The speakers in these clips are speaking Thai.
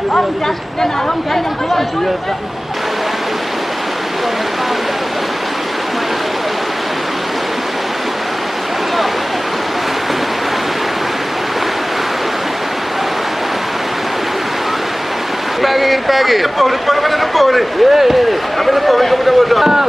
Pagi, pagi. Depan, depan, mana depan ni? Ya, ya, ya. Ambil depan, o depan, ambil depan.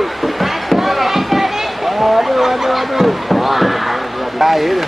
Aduh, aduh, aduh. Air dia.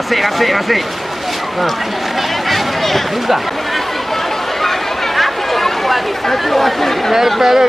Asyik, asyik, asyik. Terima kasih. Terima kasih.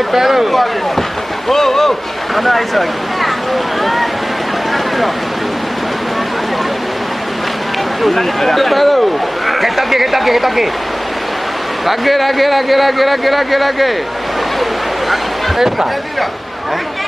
Terima kasih. Terima kasih. Kita ke, kita ke, kita ke. Lagi, lagi, lagi, lagi, lagi, lagi, lagi. Elpa.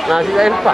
Nasi Elpa.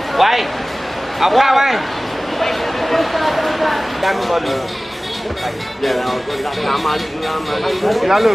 Apa kau wei? Dan bolu. Ya, lalu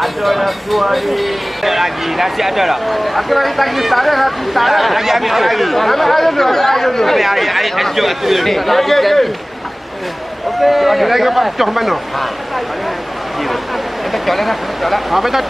ada nak suari lagi. Nasi ada tak? Aku lagi tagih sare, nasi sare. Lagi ambil lagi. Lagi air. lagi. Ambil air, air air hijau tu. Okey. Okey. Lagi apa? Cok mana? Ha. Kita cok lah, kita cok lah. Ha, apa tak?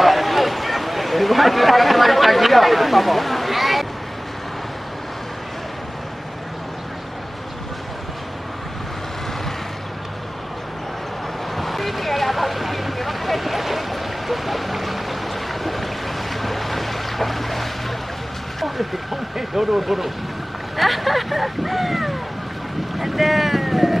อันเดอร์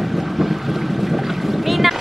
มีนะ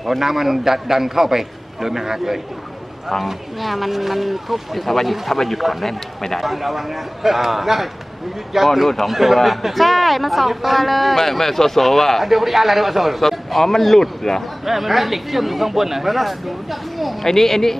เพราน้ำมันดันเข้าไปโดยไม่หักเลยฟังเนี่ยมันมันทุบถ้าว่าหยุดถ้าว่าหยุดก่อนได้ไม่ได้ได้ ก็นู่นสองตัว ใช่ มันสองตัวเลยไม่ไม่โซโซว่า Ada beri ala dia masuk. อ๋อ มันหลุดเหรอมันมีเหล็กเชื่อมอยู่ข้างบนนะไอ้นี่ไอ้นี่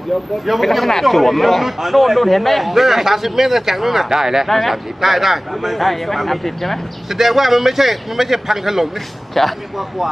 เป็นลักษณะสวมเลยโน่นโน่นเห็นไหมนี่สามสิบเมตรจากนู้นน่ะได้แล้วได้ไหมสามสิบได้ได้ใช่ใช่ไหมสามสิบใช่ไหมแสดงว่ามันไม่ใช่มันไม่ใช่พังถล่มนี่ใช่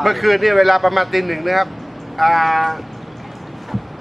เมื่อคืนนี่เวลาประมาณตีหนึ่งนะครับอ่า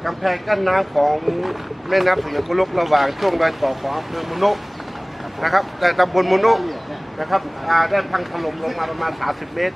กำแพงกั้นน้ำของแม่น้ำสิงห์กุลกระหว่างช่วงรอยต่อของอำเภอมุโนะ นะครับแต่ตำบลมุโนะนะครับได้พังถล่มลงมาประมาณ 30 เมตร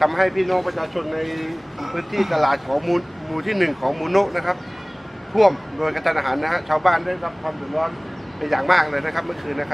ทำให้พี่น้องประชาชนในพื้นที่ตลาดของมูหมู่ที่ 1 ของมุโนะนะครับ ท่วมโดยกระตันหันนะฮะชาวบ้านได้รับความเดือดร้อนเป็นอย่างมากเลยนะครับเมื่อคืนนะครับ